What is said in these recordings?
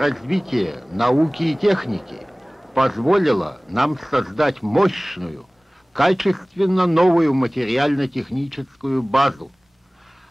развитие науки и техники позволило нам создать мощную, качественно новую материально-техническую базу.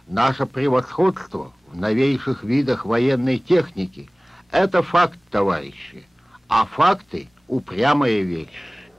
Наше превосходство в новейших видах военной техники – это факт, товарищи, а факты – упрямая вещь.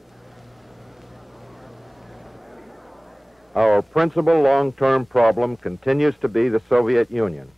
Our principal long-term problem continues to be the Soviet Union.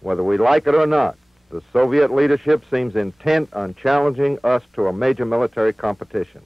Whether we like it or not, the Soviet leadership seems intent on challenging us to a major military competition.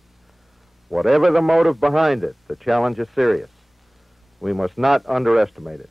Whatever the motive behind it, the challenge is serious. We must not underestimate it.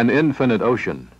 An infinite ocean.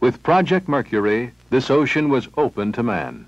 With Project Mercury, this ocean was open to man.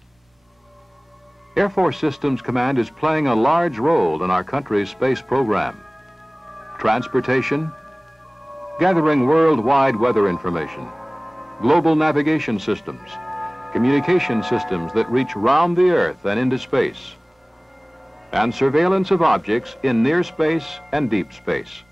Air Force Systems Command is playing a large role in our country's space program. Transportation, gathering worldwide weather information, global navigation systems, communication systems that reach round the Earth and into space, and surveillance of objects in near space and deep space.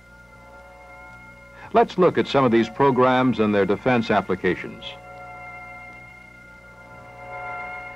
Let's look at some of these programs and their defense applications.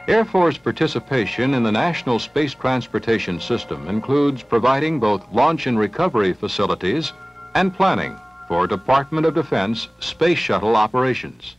Air Force participation in the National Space Transportation System includes providing both launch and recovery facilities and planning for Department of Defense space shuttle operations.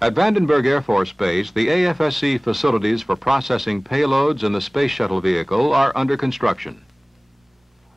At Vandenberg Air Force Base, the AFSC facilities for processing payloads in the space shuttle vehicle are under construction.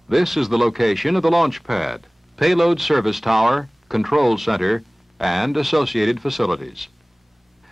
This is the location of the launch pad, payload service tower, control center, and associated facilities.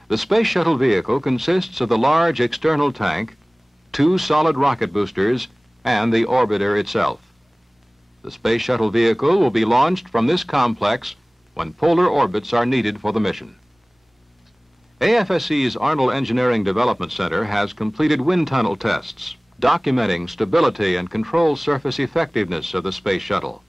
The space shuttle vehicle consists of the large external tank, two solid rocket boosters, and the orbiter itself. The space shuttle vehicle will be launched from this complex when polar orbits are needed for the mission. AFSC's Arnold Engineering Development Center has completed wind tunnel tests, documenting stability and control surface effectiveness of the space shuttle.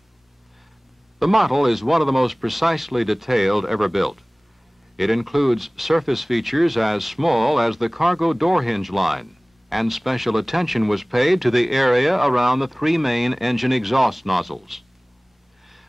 The model is one of the most precisely detailed ever built. It includes surface features as small as the cargo door hinge line, and special attention was paid to the area around the three main engine exhaust nozzles.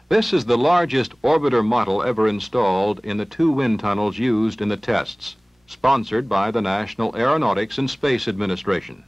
This is the largest orbiter model ever installed in the two wind tunnels used in the tests, sponsored by the National Aeronautics and Space Administration.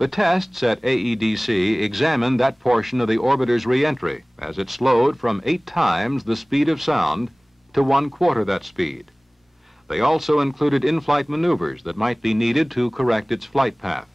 The tests at AEDC examined that portion of the orbiter's reentry as it slowed from eight times the speed of sound to one quarter that speed. They also included in-flight maneuvers that might be needed to correct its flight path.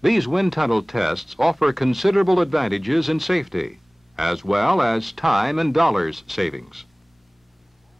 These wind tunnel tests offer considerable advantages in safety, as well as time and dollars savings.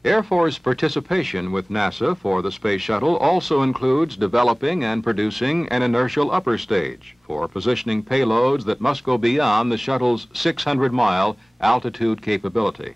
Air Force participation with NASA for the Space Shuttle also includes developing and producing an inertial upper stage for positioning payloads that must go beyond the shuttle's 600-mile altitude capability.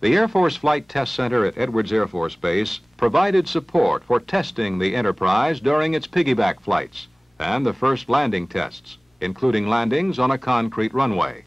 The Air Force Flight Test Center at Edwards Air Force Base provided support for testing the Enterprise during its piggyback flights and the first landing tests, including landings on a concrete runway.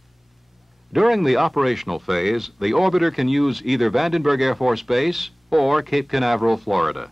During the operational phase, the orbiter can use either Vandenberg Air Force Base or Cape Canaveral, Florida.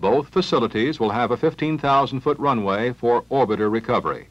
Both facilities will have a 15,000-foot runway for orbiter recovery.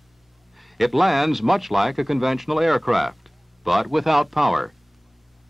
It lands much like a conventional aircraft, but without power.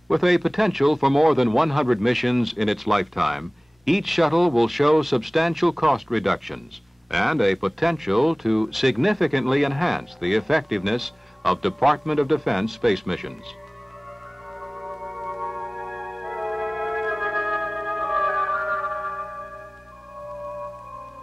With a potential for more than 100 missions in its lifetime, each shuttle will show substantial cost reductions and a potential to significantly enhance the effectiveness of Department of Defense space missions.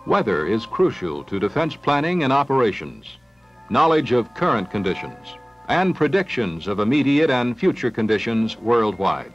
Weather is crucial to defense planning and operations. Knowledge of current conditions and predictions of immediate and future conditions worldwide.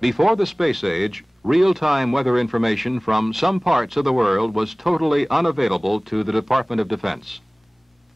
Before the space age, real-time weather information from some parts of the world was totally unavailable to the Department of Defense.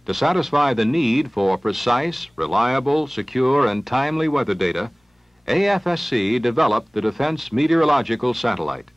To satisfy the need for precise, reliable, secure, and timely weather data, AFSC developed the Defense Meteorological Satellite.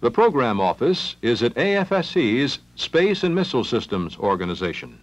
The program office is at AFSC's Space and Missile Systems Organization.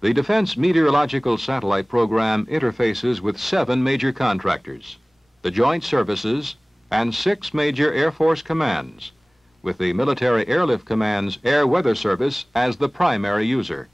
The Defense Meteorological Satellite Program interfaces with seven major contractors, the Joint Services, and six major Air Force commands, with the Military Airlift Command's Air Weather Service as the primary user.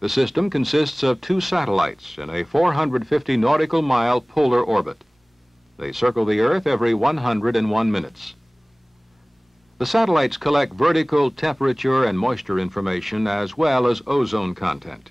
The system consists of two satellites in a 450 nautical mile polar orbit. They circle the Earth every 101 minutes. The satellites collect vertical temperature and moisture information as well as ozone content.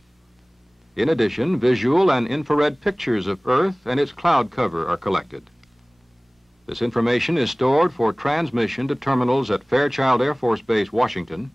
In addition, visual and infrared pictures of Earth and its cloud cover are collected. This information is stored for transmission to terminals at Fairchild Air Force Base, Washington,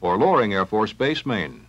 or Loring Air Force Base, Maine.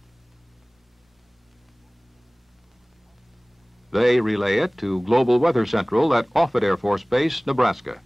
They relay it to Global Weather Central at Offutt Air Force Base, Nebraska.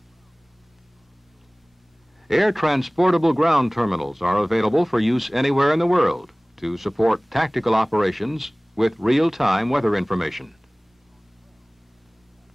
Air transportable ground terminals are available for use anywhere in the world to support tactical operations with real-time weather information.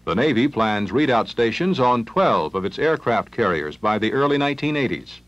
The Navy plans readout stations on 12 of its aircraft carriers by the early 1980s.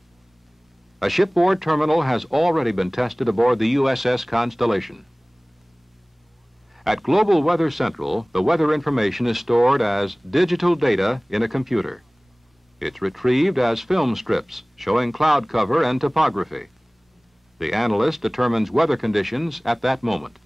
A shipboard terminal has already been tested aboard the USS Constellation. At Global Weather Central, the weather information is stored as digital data in a computer. It's retrieved as film strips showing cloud cover and topography. The analyst determines weather conditions at that moment.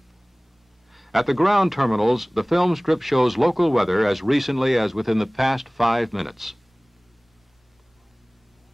At the ground terminals, the film strip shows local weather as recently as within the past five minutes.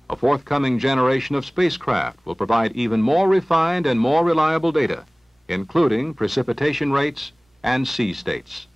A forthcoming generation of spacecraft will provide even more refined and more reliable data, including precipitation rates and sea states.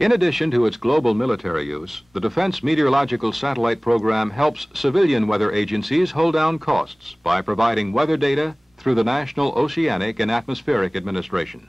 In addition to its global military use, the Defense Meteorological Satellite Program helps civilian weather agencies hold down costs by providing weather data through the National Oceanic and Atmospheric Administration.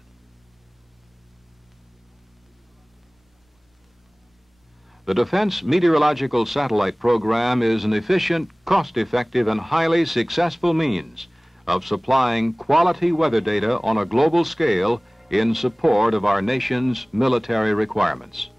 The Defense Meteorological Satellite Program is an efficient, cost-effective, and highly successful means of supplying quality weather data on a global scale in support of our nation's military requirements.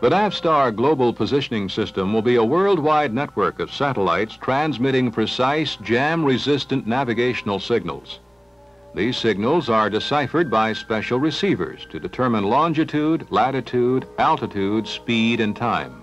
The Navstar Global Positioning System will be a worldwide network of satellites transmitting precise, jam-resistant navigational signals. These signals are deciphered by special receivers to determine longitude, latitude, altitude, speed, and time.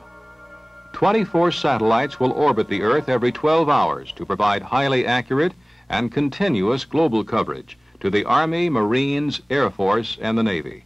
24 satellites will orbit the Earth every 12 hours to provide highly accurate and continuous global coverage to the Army, Marines, Air Force, and the Navy.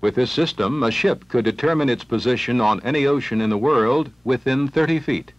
With this system, a ship could determine its position on any ocean in the world within 30 feet.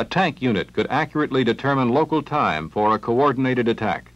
A tank unit could accurately determine local time for a coordinated attack.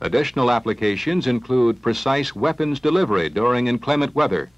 Additional applications include precise weapons delivery during inclement weather,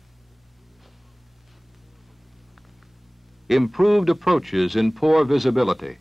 improved approaches in poor visibility,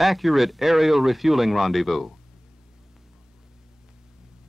accurate aerial refueling rendezvous,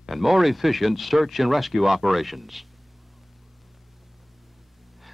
and more efficient search and rescue operations.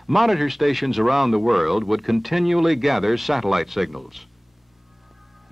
Monitor stations around the world would continually gather satellite signals.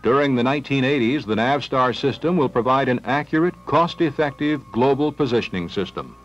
During the 1980s, the Navstar system will provide an accurate, cost-effective global positioning system.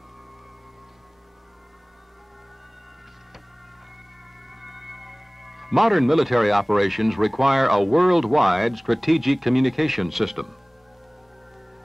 Modern military operations require a worldwide strategic communication system.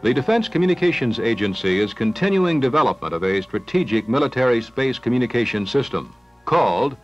The Defense Communications Agency is continuing development of a strategic military space communication system called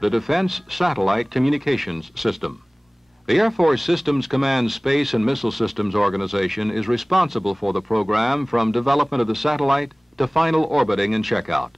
the Defense Satellite Communications System. The Air Force Systems Command Space and Missile Systems Organization is responsible for the program from development of the satellite to final orbiting and checkout.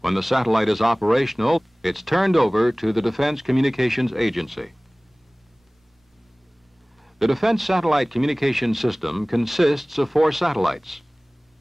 When the satellite is operational, it's turned over to the Defense Communications Agency. The Defense Satellite Communications System consists of four satellites,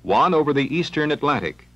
one over the eastern Atlantic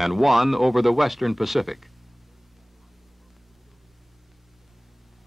and one over the western Pacific.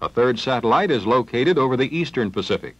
A third satellite is located over the eastern Pacific,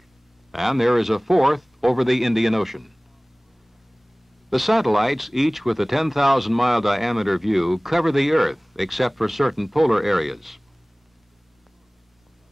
and there is a fourth over the Indian Ocean. The satellites, each with a 10,000 mile diameter view, cover the Earth except for certain polar areas.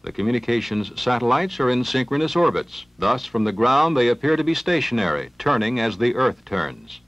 The communications satellites are in synchronous orbits. Thus, from the ground, they appear to be stationary, turning as the Earth turns.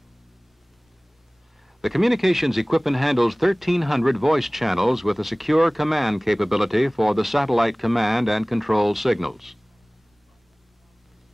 The communications equipment handles 1,300 voice channels with a secure command capability for the satellite command and control signals.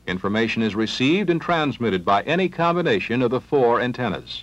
Information is received and transmitted by any combination of the four antennas.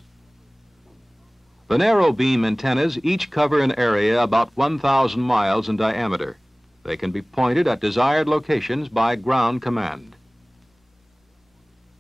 The narrow beam antennas each cover an area about 1,000 miles in diameter. They can be pointed at desired locations by ground command.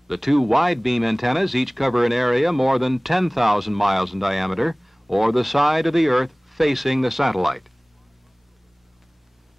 The two wide beam antennas each cover an area more than 10,000 miles in diameter, or the side of the Earth facing the satellite.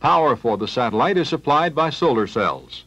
Power for the satellite is supplied by solar cells.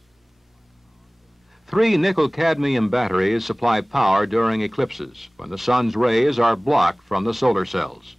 Three nickel-cadmium batteries supply power during eclipses, when the sun's rays are blocked from the solar cells.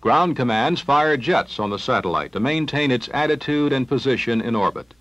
Ground commands fire jets on the satellite to maintain its attitude and position in orbit.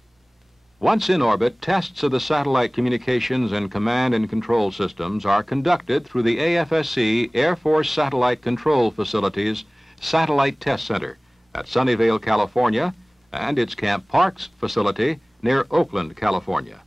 Once in orbit, tests of the satellite communications and command and control systems are conducted through the AFSC Air Force Satellite Control Facilities Satellite Test Center at Sunnyvale, California, and its Camp Parks facility near Oakland, California.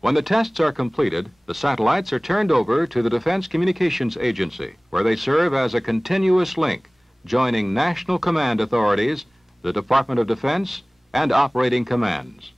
When the tests are completed, the satellites are turned over to the Defense Communications Agency, where they serve as a continuous link joining national command authorities, the Department of Defense, and operating commands.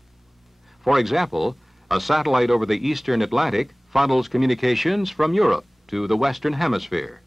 For example, a satellite over the eastern Atlantic funnels communications from Europe to the Western Hemisphere.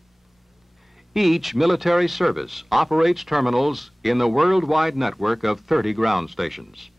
Each military service operates terminals in the worldwide network of 30 ground stations.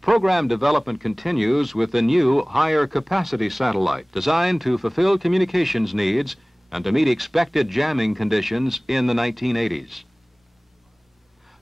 Program development continues with the new higher capacity satellite designed to fulfill communications needs and to meet expected jamming conditions in the 1980s.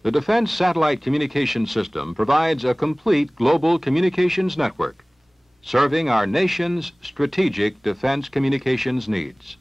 The Defense Satellite Communication System provides a complete global communications network, serving our nation's strategic defense communications needs.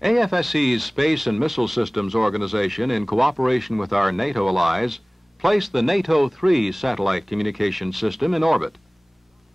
AFSC's Space and Missile Systems Organization, in cooperation with our NATO allies, placed the NATO 3 satellite communication system in orbit.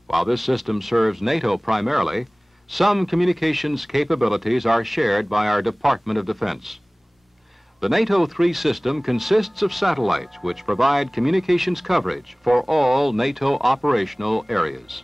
While this system serves NATO primarily, some communications capabilities are shared by our Department of Defense. The NATO 3 system consists of satellites which provide communications coverage for all NATO operational areas.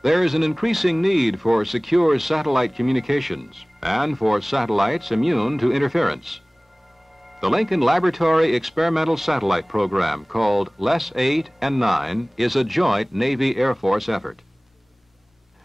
There is an increasing need for secure satellite communications and for satellites immune to interference. The Lincoln Laboratory Experimental Satellite Program, called LES 8 and 9, is a joint Navy-Air Force effort.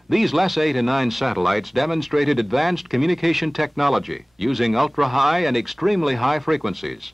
These LES 8 and 9 satellites demonstrated advanced communication technology using ultra-high and extremely high frequencies.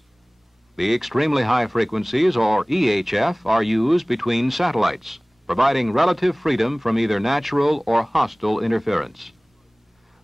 The extremely high frequencies, or EHF, are used between satellites, providing relative freedom from either natural or hostile interference.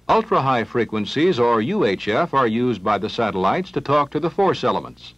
Ultra-high frequencies, or UHF, are used by the satellites to talk to the force elements.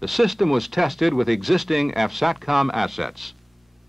The system was tested with existing FLTSATCOM assets.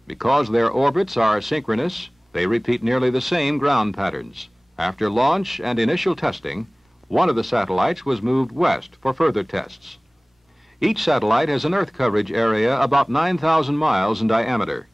Because their orbits are synchronous, they repeat nearly the same ground patterns. After launch and initial testing, one of the satellites was moved west for further tests. Each satellite has an Earth coverage area about 9,000 miles in diameter.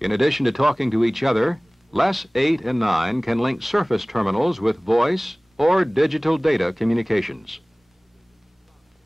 In addition to talking to each other, LES 8 and 9 can link surface terminals with voice or digital data communications.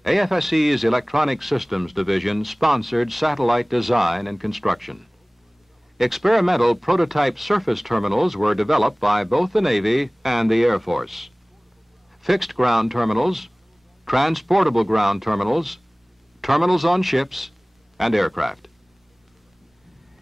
AFSC's Electronic Systems Division sponsored satellite design and construction. Experimental prototype surface terminals were developed by both the Navy and the Air Force. Fixed ground terminals, transportable ground terminals, terminals on ships, and aircraft.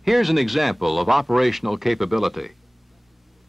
Here's an example of operational capability.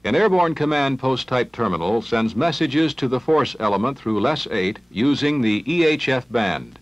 An airborne command post type terminal sends messages to the force element through LES 8 using the EHF band.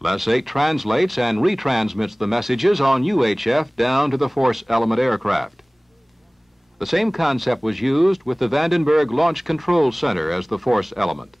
LES 8 translates and retransmits the messages on UHF down to the force element aircraft. The same concept was used with the Vandenberg Launch Control Center as the force element.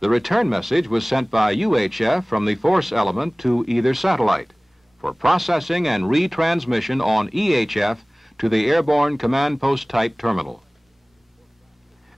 The return message was sent by UHF from the force element to either satellite for processing and retransmission on EHF to the Airborne Command Post Type Terminal.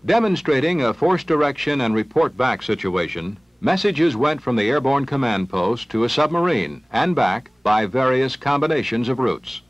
Demonstrating a force direction and report back situation, Messages went from the airborne command post to a submarine and back by various combinations of routes.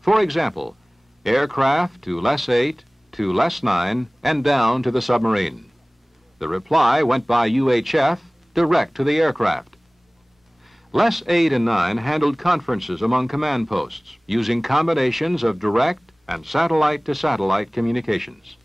For example, aircraft to LES 8, to LES 9, and down to the submarine. The reply went by UHF direct to the aircraft. LES 8 and 9 handled conferences among command posts using combinations of direct and satellite-to-satellite communications.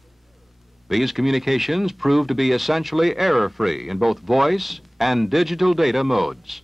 These communications proved to be essentially error-free in both voice and digital data modes.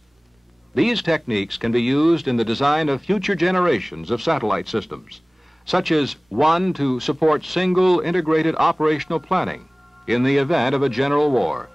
These techniques can be used in the design of future generations of satellite systems, such as one to support single integrated operational planning in the event of a general war.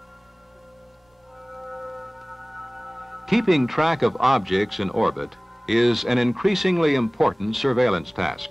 Keeping track of objects in orbit is an increasingly important surveillance task.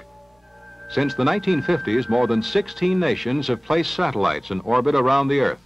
Since the 1950s, more than 16 nations have placed satellites in orbit around the Earth.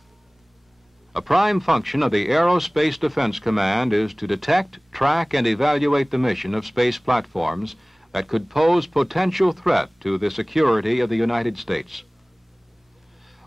A prime function of the Aerospace Defense Command is to detect, track, and evaluate the mission of space platforms that could pose potential threat to the security of the United States.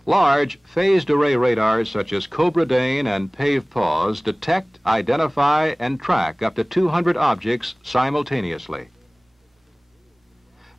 Large phased array radars such as Cobra Dane and PAVE PAWS detect, identify, and track up to 200 objects simultaneously.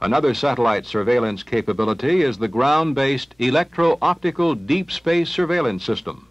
Another satellite surveillance capability is the ground-based electro-optical deep space surveillance system.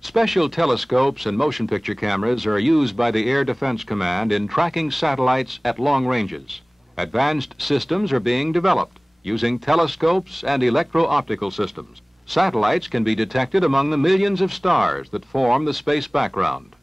Special telescopes and motion picture cameras are used by the Air Defense Command in tracking satellites at long ranges. Advanced systems are being developed using telescopes and electro-optical systems. Satellites can be detected among the millions of stars that form the space background.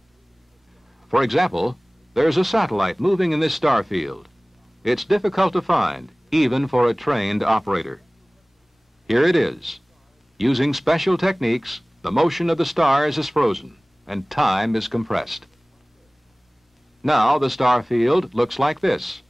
For example, there's a satellite moving in this star field. It's difficult to find, even for a trained operator. Here it is. Using special techniques, the motion of the stars is frozen and time is compressed. Now the star field looks like this.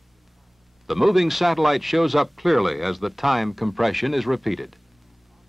The moving satellite shows up clearly as the time compression is repeated.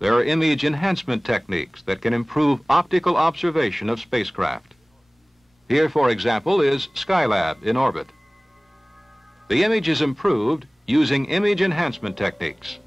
There are image enhancement techniques that can improve optical observation of spacecraft. Here, for example, is Skylab in orbit. The image is improved using image enhancement techniques.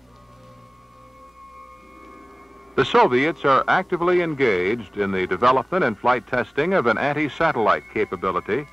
The Soviets are actively engaged in the development and flight testing of an anti-satellite capability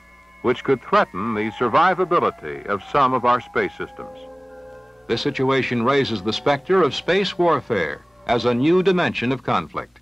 which could threaten the survivability of some of our space systems. This situation raises the specter of space warfare as a new dimension of conflict.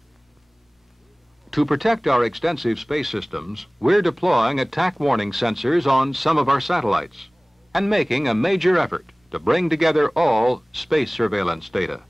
To protect our extensive space systems, we're deploying attack warning sensors on some of our satellites and making a major effort to bring together all space surveillance data.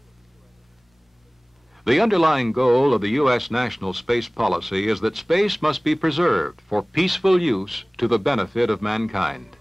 The underlying goal of the U.S. national space policy is that space must be preserved for peaceful use to the benefit of mankind.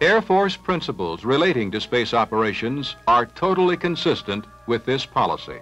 Air Force principles relating to space operations are totally consistent with this policy.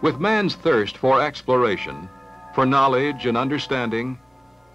With man's thirst for exploration, for knowledge and understanding,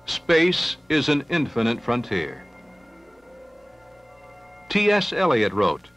space is an infinite frontier. T.S. Eliot wrote,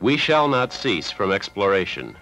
We shall not cease from exploration,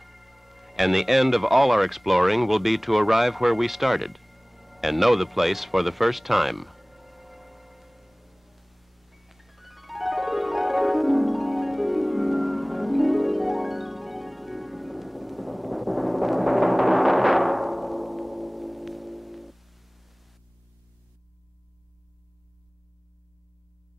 and the end of all our exploring will be to arrive where we started and know the place for the first time.